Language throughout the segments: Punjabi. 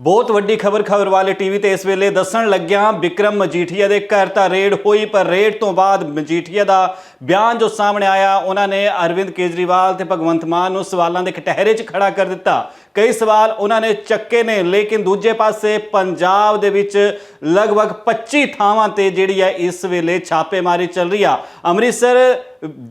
ਬਹੁਤ ਵੱਡੀ ਖਬਰ ਖਬਰ ਵਾਲੇ ਟੀਵੀ ਤੇ ਇਸ ਵੇਲੇ ਦੱਸਣ ਲੱਗਿਆ ਵਿਕਰਮ ਮਜੀਠੀਆ ਦੇ ਘਰ ਤਾਂ ਰੇਡ ਹੋਈ, ਪਰ ਰੇਡ ਤੋਂ ਬਾਅਦ ਮਜੀਠੀਆ ਦਾ ਬਿਆਨ ਜੋ ਸਾਹਮਣੇ ਆਇਆ, ਉਹਨਾਂ ਨੇ ਅਰਵਿੰਦ ਕੇਜਰੀਵਾਲ ਤੇ ਭਗਵੰਤ ਮਾਨ ਨੂੰ ਸਵਾਲਾਂ ਦੇ ਕਟਹਿਰੇ 'ਚ ਖੜਾ ਕਰ ਦਿੱਤਾ। ਕਈ ਸਵਾਲ ਉਹਨਾਂ ਨੇ ਚੱਕੇ ਨੇ, ਲੇਕਿਨ ਦੂਜੇ ਪਾਸੇ ਪੰਜਾਬ ਦੇ ਵਿੱਚ ਲਗਭਗ 25 ਥਾਵਾਂ ਤੇ ਜਿਹੜੀ ਹੈ ਇਸ ਵੇਲੇ ਛਾਪੇਮਾਰੀ ਚੱਲ ਰਹੀ ਆ। ਅੰਮ੍ਰਿਤਸਰ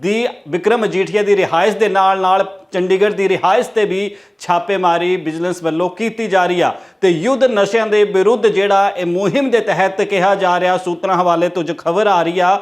ਦੀ ਵਿਕਰਮ ਮਜੀਠੀਆ ਦੀ ਰਿਹਾਇਸ਼ ਦੇ ਨਾਲ ਨਾਲ ਚੰਡੀਗੜ੍ਹ ਦੀ ਰਿਹਾਇਸ਼ ਤੇ ਵੀ ਛਾਪੇਮਾਰੀ ਵਿਜੀਲੈਂਸ ਵੱਲੋਂ ਕੀਤੀ ਜਾ ਰਹੀ ਆ। ਤੇ ਯੁੱਧ ਨਸ਼ਿਆਂ ਦੇ ਵਿਰੁੱਧ ਜਿਹੜਾ ਇਹ ਮੁਹਿੰਮ ਦੇ ਤਹਿਤ ਕਿਹਾ ਜਾ ਰਿਹਾ, ਸੂਤਰਾਂ ਹਵਾਲੇ ਤੋਂ ਜੋ ਖਬਰ ਆ ਰਹੀ ਆ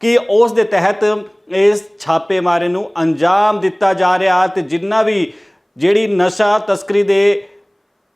ਕਿ ਉਸ ਦੇ ਤਹਿਤ ਇਸ ਛਾਪੇਮਾਰੀ ਨੂੰ ਅੰਜਾਮ ਦਿੱਤਾ ਜਾ ਰਿਹਾ ਤੇ ਜਿੰਨਾ ਵੀ ਜਿਹੜੀ ਨਸ਼ਾ ਤਸਕਰੀ ਦੇ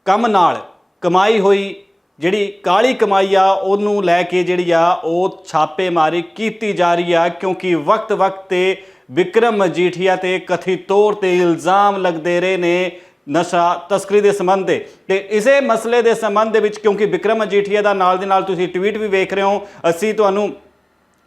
ਕੰਮ ਨਾਲ ਕਮਾਈ ਹੋਈ, ਜਿਹੜੀ ਕਾਲੀ ਕਮਾਈ ਆ, ਉਹਨੂੰ ਲੈ ਕੇ ਜਿਹੜੀ ਆ, ਉਹ ਛਾਪੇਮਾਰੀ ਕੀਤੀ ਜਾ ਰਹੀ ਆ ਕਿਉਂਕਿ ਵਕਤ-ਵਕਤ ਤੇ ਵਿਕਰਮ ਮਜੀਠੀਆ ਤੇ ਕਥਿਤ ਤੌਰ ਤੇ ਇਲਜ਼ਾਮ ਲੱਗਦੇ ਰਹੇ ਨੇ ਨਸ਼ਾ ਤਸਕਰੀ ਦੇ ਸੰਬੰਧ ਦੇ। ਤੇ ਇਸੇ ਮਸਲੇ ਦੇ ਸੰਬੰਧ ਦੇ ਵਿੱਚ ਕਿਉਂਕਿ ਵਿਕਰਮ ਮਜੀਠੀਆ ਦਾ ਨਾਲ ਦੇ ਨਾਲ ਤੁਸੀਂ ਟਵੀਟ ਵੀ ਵੇਖ ਰਹੇ ਹੋ, ਅਸੀਂ ਤੁਹਾਨੂੰ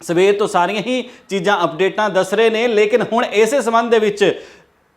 ਸਵੇਰ ਤੋਂ ਸਾਰੀਆਂ ਹੀ ਚੀਜ਼ਾਂ ਅਪਡੇਟਾਂ ਦੱਸ ਰਹੇ ਨੇ, ਲੇਕਿਨ ਹੁਣ ਇਸੇ ਸੰਬੰਧ ਦੇ ਵਿੱਚ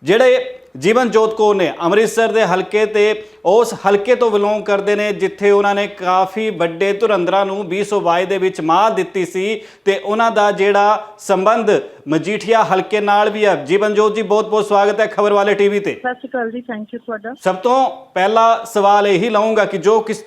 ਜਿਹੜੇ ਜੀਵਨ ਜੋਤ ਕੌਰ ਨੇ ਅੰਮ੍ਰਿਤਸਰ ਦੇ ਹਲਕੇ ਤੇ ਉਸ ਹਲਕੇ ਤੋਂ ਬਿਲੋਂਗ ਕਰਦੇ ਨੇ ਜਿੱਥੇ ਉਹਨਾਂ ਨੇ ਕਾਫੀ ਵੱਡੇ ਧੁਰੰਦਰਾਂ ਨੂੰ 2022 ਦੇ ਵਿੱਚ ਮਾਰ ਦਿੱਤੀ ਸੀ ਤੇ ਉਹਨਾਂ ਦਾ ਜਿਹੜਾ ਸੰਬੰਧ ਮਜੀਠੀਆ ਹਲਕੇ ਨਾਲ ਵੀ ਹੈ ਜੀਵਨ ਜੋਤ ਜੀ ਬਹੁਤ ਬਹੁਤ ਸਵਾਗਤ ਹੈ ਖਬਰ ਵਾਲੇ ਟੀਵੀ ਤੇ। ਸਤਿ ਸ਼੍ਰੀ ਅਕਾਲ ਜੀ ਥੈਂਕ ਯੂ ਤੁਹਾਡਾ। ਸਭ ਤੋਂ ਪਹਿਲਾ ਸਵਾਲ ਇਹੀ ਲਾਉਂਗਾ ਕਿ ਜੋ ਕਿਸ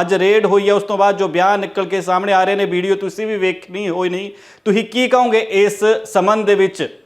ਅੱਜ ਰੇਡ ਹੋਈ ਹੈ ਉਸ ਤੋਂ ਬਾਅਦ ਜੋ ਬਿਆਨ ਨਿਕਲ ਕੇ ਸਾਹਮਣੇ ਆ ਰਹੇ ਨੇ ਵੀਡੀਓ ਤੁਸੀਂ ਵੀ ਵੇਖਣੀ ਹੋਈ ਨਹੀਂ ਤੁਸੀਂ ਕੀ ਕਹੋਗੇ ਇਸ ਸੰਬੰਧ ਦੇ ਵਿੱਚ?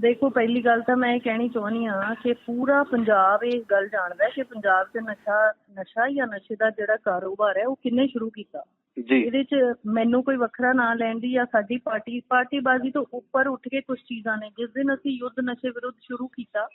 ਦੇਖੋ ਪਹਿਲੀ ਗੱਲ ਤਾਂ ਮੈਂ ਇਹ ਕਹਿਣੀ ਚਾਹੁੰਦੀ ਆ ਕਿ ਪੂਰਾ ਪੰਜਾਬ ਇਹ ਗੱਲ ਜਾਣਦਾ ਹੈ ਕਿ ਪੰਜਾਬ 'ਚ ਨਸ਼ਾ ਨਸ਼ਾ ਜਾਂ ਨਸ਼ੇ ਦਾ ਜਿਹੜਾ ਕਾਰੋਬਾਰ ਹੈ ਉਹ ਕਿੰਨੇ ਸ਼ੁਰੂ ਕੀਤਾ? ਜੀ। ਇਹਦੇ 'ਚ ਮੈਨੂੰ ਕੋਈ ਵੱਖਰਾ ਨਾਂ ਲੈਣ ਦੀ ਜਾਂ ਸਾਡੀ ਪਾਰਟੀ ਪਾਰਟੀਬਾਜ਼ੀ ਤੋਂ ਉੱਪਰ ਉੱਠ ਕੇ ਕੁਝ ਚੀਜ਼ਾਂ ਨੇ ਜਿਸ ਦਿਨ ਅਸੀਂ ਯੁੱਧ ਨਸ਼ੇ ਵਿਰੁੱਧ ਸ਼ੁਰੂ ਕੀਤਾ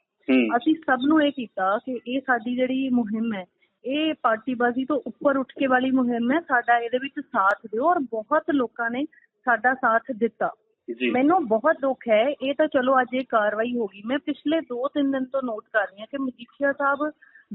ਅਸੀਂ ਸਭ ਨੂੰ ਇਹ ਕੀਤਾ ਕਿ ਇਹ ਸਾਡੀ ਜਿਹੜੀ ਮੁਹਿੰਮ ਹੈ ਇਹ ਪਾਰਟੀਬਾਜ਼ੀ ਤੋਂ ਉੱਪਰ ਉੱਠ ਕੇ ਵਾਲੀ ਮੁਹਿੰਮ ਹੈ ਸਾਡਾ ਇਹਦੇ ਵਿੱਚ ਸਾਥ ਦਿਓ ਔਰ ਬਹੁਤ ਲੋਕਾਂ ਨੇ ਸਾਡਾ ਸਾਥ ਦਿੱਤਾ। ਮੈਨੂੰ ਬਹੁਤ ਦੁੱਖ ਹੈ। ਇਹ ਤਾਂ ਚਲੋ ਅੱਜ ਇਹ ਕਾਰਵਾਈ ਹੋ ਗਈ। ਮੈਂ ਪਿਛਲੇ 2-3 ਦਿਨ ਤੋਂ ਨੋਟ ਕਰ ਰਹੀ ਹਾਂ ਕਿ ਮਜੀਠੀਆ ਸਾਹਿਬ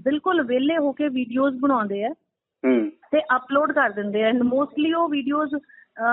ਬਿਲਕੁਲ ਵਿਹਲੇ ਹੋ ਕੇ ਵੀਡੀਓਜ਼ ਬਣਾਉਂਦੇ ਆ ਹੂੰ। ਤੇ ਅਪਲੋਡ ਕਰ ਦਿੰਦੇ ਆ। ਐਂਡ ਮੋਸਟਲੀ ਉਹ ਵੀਡੀਓਜ਼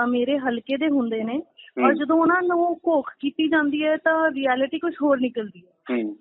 ਮੇਰੇ ਹਲਕੇ ਦੇ ਹੁੰਦੇ ਨੇ। ਔਰ। ਜਦੋਂ ਉਹਨਾਂ ਨੂੰ ਘੋਖ ਕੀਤੀ ਜਾਂਦੀ ਹੈ ਤਾਂ ਰਿਐਲਿਟੀ ਕੁਝ ਹੋਰ ਨਿਕਲਦੀ ਹੈ।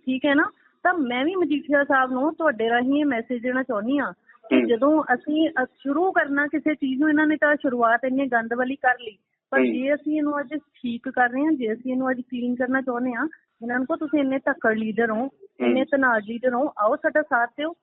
ਠੀਕ ਹੈ ਨਾ? ਤਾਂ ਮੈਂ ਵੀ ਮਜੀਠੀਆ ਸਾਹਿਬ ਨੂੰ ਤੁਹਾਡੇ ਰਾਹੀਂ ਇਹ ਮੈਸੇਜ ਦੇਣਾ ਚਾਹੁੰਦੀ ਆ ਕਿ। ਜਦੋਂ ਅਸੀਂ ਸ਼ੁਰੂ ਕਰਨਾ ਕਿਸੇ ਚੀਜ਼ ਨੂੰ ਇਹਨਾਂ ਨੇ ਤਾਂ ਸ਼ੁਰੂਆਤ ਇੰਨੀ ਗੰਦ ਵਾਲੀ ਕਰ ਲਈ। ਪਰ। ਜੇ। ਅਸੀਂ ਇਹਨੂੰ ਅੱਜ ਠੀਕ ਕਰ ਰਹੇ ਹਾਂ ਜੇ ਅਸੀਂ ਇਹਨੂੰ ਅੱਜ ਕਲੀਨ ਕਰਨਾ ਚਾਹੁੰਦੇ ਹਾਂ ਇਹਨਾਂ ਨੂੰ ਕਹੋ ਤੁਸੀਂ ਇੰਨੇ ਧੱਕੜ ਲੀਡਰ ਹੋ ਇੰਨੇ ਤਨਾਜ ਲੀਡਰ ਹੋ ਆਓ ਸਾਡਾ ਸਾਥ ਦਿਓ।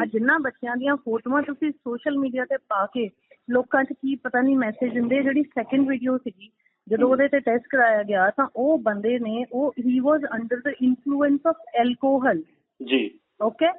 ਆ ਜਿੰਨਾ ਬੱਚਿਆਂ ਦੀਆਂ ਫੋਟੋਆਂ ਤੁਸੀਂ ਸੋਸ਼ਲ ਮੀਡੀਆ ਤੇ ਪਾ ਕੇ ਲੋਕਾਂ 'ਚ ਕੀ ਪਤਾ ਨਹੀਂ ਮੈਸੇਜ ਦਿੰਦੇ ਜਿਹੜੀ ਸੈਕਿੰਡ ਵੀਡੀਓ ਸੀਗੀ ਜਦੋਂ ਉਹਦੇ ਤੇ ਟੈਸਟ ਕਰਾਇਆ ਗਿਆ ਤਾਂ ਉਹ ਬੰਦੇ ਨੇ ਉਹ ਹੀ was under the influence of alcohol ਜੀ। ਓਕੇ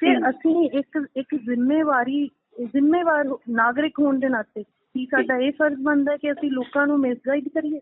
ਫਿਰ। ਅਸੀਂ ਇੱਕ ਇੱਕ ਜ਼ਿੰਮੇਵਾਰੀ ਜ਼ਿੰਮੇਵਾਰ ਨਾਗਰਿਕ ਹੋਣ ਦੇ ਨਾਤੇ ਕੀ ਸਾਡਾ ਇਹ ਫਰਜ਼ ਬਣਦਾ ਕਿ ਅਸੀਂ ਲੋਕਾਂ ਨੂੰ ਮਿਸਗਾਈਡ ਕਰੀਏ?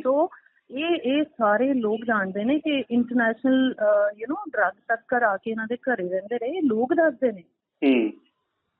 ਸੋ ਇਹ ਇਹ ਸਾਰੇ ਲੋਕ ਜਾਣਦੇ ਨੇ ਕਿ ਇੰਟਰਨੈਸ਼ਨਲ ਯੂ نو ਡਰੱਗ ਤੱਕਰ ਆ ਕੇ ਇਹਨਾਂ ਦੇ ਘਰੇ ਰਹਿੰਦੇ ਰਹੇ ਇਹ ਲੋਕ ਦੱਸਦੇ ਨੇ।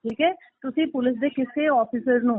ਠੀਕ ਹੈ? ਤੁਸੀਂ ਪੁਲਿਸ ਦੇ ਕਿਸੇ ਆਫੀਸਰ ਨੂੰ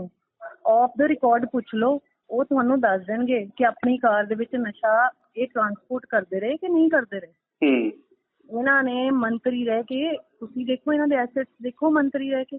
ਆਫ ਦਾ ਰਿਕਾਰਡ ਪੁੱਛ ਲਓ ਉਹ ਤੁਹਾਨੂੰ ਦੱਸ ਦੇਣਗੇ ਕਿ ਆਪਣੀ ਕਾਰ ਦੇ ਵਿੱਚ ਨਸ਼ਾ ਇਹ ਟਰਾਂਸਪੋਰਟ ਕਰਦੇ ਰਹੇ ਕਿ ਨਹੀਂ ਕਰਦੇ ਰਹੇ। ਇਹਨਾਂ ਨੇ ਮੰਤਰੀ ਰਹਿ ਕੇ ਤੁਸੀਂ ਦੇਖੋ ਇਹਨਾਂ ਦੇ ਐਸੈਟਸ ਦੇਖੋ ਮੰਤਰੀ ਰਹਿ ਕੇ।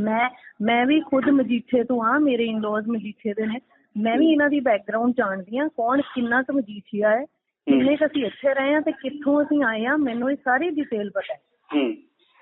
ਮੈਂ ਮੈਂ ਵੀ ਖੁਦ ਮਜੀਠੇ ਤੋਂ ਆ ਮੇਰੇ ਇਨ-ਲॉज ਮਜੀਠੇ ਦੇ ਨੇ। ਮੈਂ ਵੀ ਇਹਨਾਂ ਦੀ ਬੈਕਗ੍ਰਾਉਂਡ ਜਾਣਦੀ ਆ ਕੌਣ ਕਿੰਨਾ ਕੁ ਮਜੀਠੀਆ ਹੈ ਕਿੰਨੇ ਕੁ ਅਸੀਂ ਇੱਥੇ ਰਹੇ ਆ ਤੇ ਕਿੱਥੋਂ ਅਸੀਂ ਆਏ ਆ ਮੈਨੂੰ ਇਹ ਸਾਰੀ ਡਿਟੇਲ ਪਤਾ ਹੈ।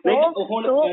ਤੋ- ਤੋ,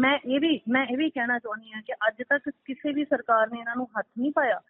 ਮੈਂ ਇਹ ਵੀ ਮੈਂ ਇਹ ਵੀ ਕਹਿਣਾ ਚਾਹੁੰਦੀ ਹਾਂ ਕਿ ਅੱਜ ਤੱਕ ਕਿਸੇ ਵੀ ਸਰਕਾਰ ਨੇ ਇਹਨਾਂ ਨੂੰ ਹੱਥ ਨਹੀਂ ਪਾਇਆ।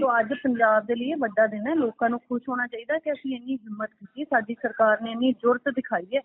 ਸੋ ਅੱਜ ਪੰਜਾਬ ਦੇ ਲਈ ਵੱਡਾ ਦਿਨ ਹੈ। ਲੋਕਾਂ ਨੂੰ ਖੁਸ਼ ਹੋਣਾ ਚਾਹੀਦਾ ਕਿ ਅਸੀਂ ਇੰਨੀ ਹਿੰਮਤ ਕੀਤੀ ਸਾਡੀ ਸਰਕਾਰ ਨੇ ਇੰਨੀ ਜੁਰਤ ਦਿਖਾਈ ਹੂੰ।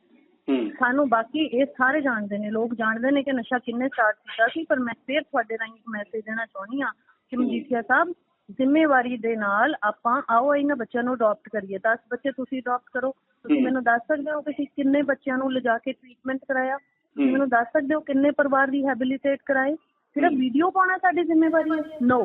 ਸਾਨੂੰ ਬਾਕੀ ਇਹ ਸਾਰੇ ਜਾਣਦੇ ਨੇ ਲੋਕ ਜਾਣਦੇ ਨੇ ਕਿ ਨਸ਼ਾ ਕਿੰਨੇ ਸਟਾਰਟ ਕੀਤਾ ਸੀ ਪਰ ਮੈਂ ਫਿਰ ਤੁਹਾਡੇ ਰਾਹੀਂ ਇੱਕ ਮੈਸੇਜ ਦੇਣਾ ਚਾਹੁੰਦੀ ਹਾਂ ਕਿ ਮਜੀਠੀਆ ਸਾਹਿਬ ਜ਼ਿੰਮੇਵਾਰੀ ਦੇ ਨਾਲ ਆਪਾਂ ਆਓ ਇਹਨਾਂ ਬੱਚਿਆਂ ਨੂੰ ਅਡਾਪਟ ਕਰੀਏ। 10 ਬੱਚੇ ਤੁਸੀਂ ਅਡਾਪਟ ਕਰੋ। ਤੁਸੀਂ। ਮੈਨੂੰ ਦੱਸ ਸਕਦੇ ਹੋ ਕਿ ਤੁਸੀਂ ਕਿੰਨੇ ਬੱਚਿਆਂ ਨੂੰ ਲਿਜਾ ਕੇ ਟ੍ਰੀਟਮੈਂਟ ਕਰਾਇਆ? ਤੁਸੀਂ। ਮੈਨੂੰ ਦੱਸ ਸਕਦੇ ਹੋ ਕਿੰਨੇ ਪਰਿਵਾਰ ਰਿਹੈਬਿਲਿਟੇਟ ਕਰਾਏ? ਸਿਰਫ ਵੀਡੀਓ ਪਾਉਣਾ ਸਾਡੀ ਜ਼ਿੰਮੇਵਾਰੀ ਹੈ? ਨੋ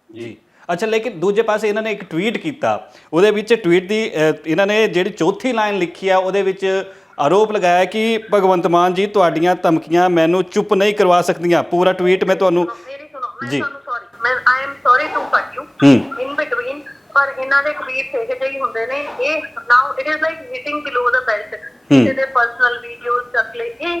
ਜੀ। ਅੱਛਾ ਲੇਕਿਨ ਦੂਜੇ ਪਾਸੇ ਇਹਨਾਂ ਨੇ ਇੱਕ ਟਵੀਟ ਕੀਤਾ। ਉਹਦੇ ਵਿੱਚ ਟਵੀਟ ਦੀ ਅ, ਇਹਨਾਂ ਨੇ ਜਿਹੜੀ ਚੌਥੀ ਲਾਈਨ ਲਿਖੀ ਆ ਉਹਦੇ ਵਿੱਚ ਆਰੋਪ ਲਗਾਇਆ ਕਿ ਭਗਵੰਤ ਮਾਨ ਜੀ ਤੁਹਾਡੀਆਂ ਧਮਕੀਆਂ ਮੈਨੂੰ ਚੁੱਪ ਨਹੀਂ ਕਰਵਾ ਸਕਦੀਆਂ। ਪੂਰਾ ਟਵੀਟ ਮੈਂ ਤੁਹਾਨੂੰ ਮੇਰੀ ਸੁਣੋ ਮੈਂ ਜੀ। ਤੁਹਾਨੂੰ ਸੌਰੀ ਮੈਂ I am sorry to cut you ਹੂੰ। ਇਨ ਬਿਟਵੀਨ ਪਰ ਇਹਨਾਂ ਦੇ ਟਵੀਟਸ ਇਹੋ ਜਿਹੇ ਹੀ ਹੁੰਦੇ ਨੇ। ਇਹ now it is like hitting below the belt ਕਿਸੇ ਦੇ ਪਰਸਨਲ ਵੀਡੀਓਜ਼ ਚੱਕਲੇ ਇਹ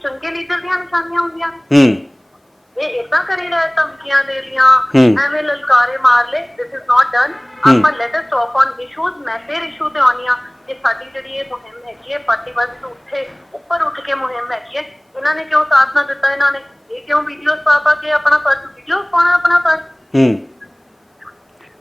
ਚੰਗੇ ਲੀਡਰ ਦੀਆਂ ਨਿਸ਼ਾਨੀਆਂ ਹੁੰਦੀਆਂ। ਹੂੰ। ਇਦਾਂ ਕਰੀ ਰਿਹਾ ਧਮਕੀਆਂ ਦੇ ਲੀਆਂ। ਐਵੇਂ ਲਲਕਾਰੇ ਮਾਰ ਲੈ ਦਿਸ ਇਜ਼ ਨਾਟ ਡਨ ਆਪਾਂ let us talk on issues ਮੈਂ ਫਿਰ ਇਸ਼ੂ ਤੇ ਆਉਣੀ ਆ ਕਿ ਸਾਡੀ ਜਿਹੜੀ ਇਹ ਮੁਹਿੰਮ ਹੈਗੀ ਹੈ ਪਾਰਟੀਵਾਦੀ ਤੋਂ ਉੱਠੇ ਉੱਪਰ ਉੱਠ ਕੇ ਮੁਹਿੰਮ ਹੈਗੀ ਹੈ। ਇਹਨਾਂ ਨੇ ਕਿਉਂ ਸਾਥ ਨਾ ਦਿੱਤਾ ਇਹਨਾਂ ਨੇ? ਇਹ ਕਿਉਂ ਵੀਡੀਓਜ਼ ਪਾ ਪਾ ਕੇ ਆਪਣਾ ਫਰਜ਼ ਵੀਡੀਓ ਪਾਉਣਾ ਆਪਣਾ ਫਰਜ਼ ਹੂੰ।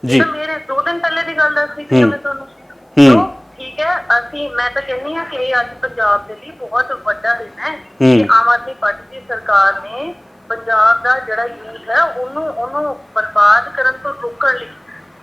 ਜੀ। ਮੇਰੇ ਦੋ ਦਿਨ ਪਹਿਲੇ ਦੀ ਗੱਲ ਦੱਸੀ ਸੀ ਹੂੰ। ਮੈਂ ਤੁਹਾਨੂੰ। ਹੂੰ। ਠੀਕ ਹੈ ਅਸੀਂ ਮੈਂ ਤਾਂ ਕਹਿੰਨੀ ਆ ਕਿ ਇਹ ਅੱਜ ਪੰਜਾਬ ਦੇ ਲਈ ਬਹੁਤ ਵੱਡਾ ਦਿਨ ਹੂੰ। ਕਿ ਆਮ ਆਦਮੀ ਪਾਰਟੀ ਦੀ ਸਰਕਾਰ ਨੇ ਪੰਜਾਬ ਦਾ ਜਿਹੜਾ ਯੂਥ ਹੈ, ਉਹਨੂੰ ਉਹਨੂੰ ਬਰਬਾਦ ਕਰਨ ਤੋਂ ਰੋਕਣ ਲਈ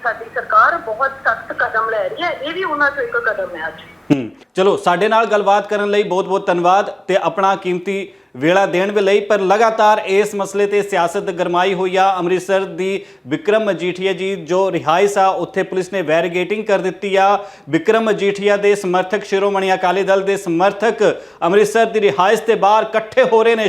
ਸਾਡੀ ਸਰਕਾਰ ਬਹੁਤ ਸਖਤ ਕਦਮ ਲੈ ਰਹੀ ਹੈ। ਇਹ ਵੀ ਉਹਨਾਂ ਚੋਂ ਇੱਕ ਕਦਮ ਹੈ ਅੱਜ। ਹੂੰ, ਚਲੋ, ਸਾਡੇ ਨਾਲ ਗੱਲਬਾਤ ਕਰਨ ਲਈ ਬਹੁਤ-ਬਹੁਤ ਧੰਨਵਾਦ ਤੇ ਆਪਣਾ ਕੀਮਤੀ ਵੇਲਾ ਦੇਣ ਦੇ ਲਈ, ਪਰ ਲਗਾਤਾਰ ਇਸ ਮਸਲੇ ਤੇ ਸਿਆਸਤ ਗਰਮਾਈ ਹੋਈ ਆ। ਅੰਮ੍ਰਿਤਸਰ ਦੀ ਵਿਕਰਮ ਮਜੀਠੀਆ ਜੀ, ਜੋ ਰਿਹਾਇਸ਼ ਆ, ਉੱਥੇ ਪੁਲਿਸ ਨੇ ਵੈਰੀਗੇਟਿੰਗ ਕਰ ਦਿੱਤੀ ਆ। ਵਿਕਰਮ ਮਜੀਠੀਆ ਦੇ ਸਮਰਥਕ ਸ਼੍ਰੋਮਣੀ ਅਕਾਲੀ ਦਲ ਦੇ ਸਮਰਥਕ ਅੰਮ੍ਰਿਤਸਰ ਦੀ ਰਿਹਾਇਸ਼ 'ਤੇ ਬਾਹਰ ਇਕੱਠੇ ਹੋ ਰਹੇ ਨੇ।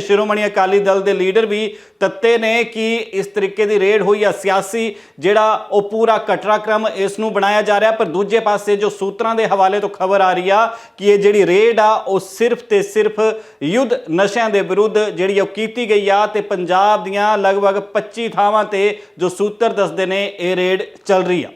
ਸ਼੍ਰੋਮਣੀ ਅਕਾਲੀ ਦਲ ਦੇ ਲੀਡਰ ਵੀ ਤੱਤੇ ਨੇ ਕਿ ਇਸ ਤਰੀਕੇ ਦੀ ਰੇਡ ਹੋਈ ਆ ਸਿਆਸੀ, ਜਿਹੜਾ ਉਹ ਪੂਰਾ ਘਟਨਾਕ੍ਰਮ ਇਸ ਨੂੰ ਬਣਾਇਆ ਜਾ ਰਿਹਾ। ਪਰ ਦੂਜੇ ਪਾਸੇ ਜੋ ਸੂਤਰਾਂ ਦੇ ਹਵਾਲੇ ਤੋਂ ਖਬਰ ਆ ਰਹੀ ਆ ਕਿ ਇਹ ਜਿਹੜੀ ਰੇਡ ਆ, ਉਹ ਸਿਰਫ ਤੇ ਸਿਰਫ ਯੁੱਧ ਨਸ਼ਿਆਂ ਦੇ ਦੇ ਵਿਰੁੱਧ ਜਿਹੜੀ ਉਹ ਕੀਤੀ ਗਈ ਆ ਤੇ ਪੰਜਾਬ ਦੀਆਂ ਲਗਭਗ 25 ਥਾਵਾਂ ਤੇ ਜੋ ਸੂਤਰ ਦੱਸਦੇ ਨੇ, ਇਹ ਰੇਡ ਚੱਲ ਰਹੀ ਆ।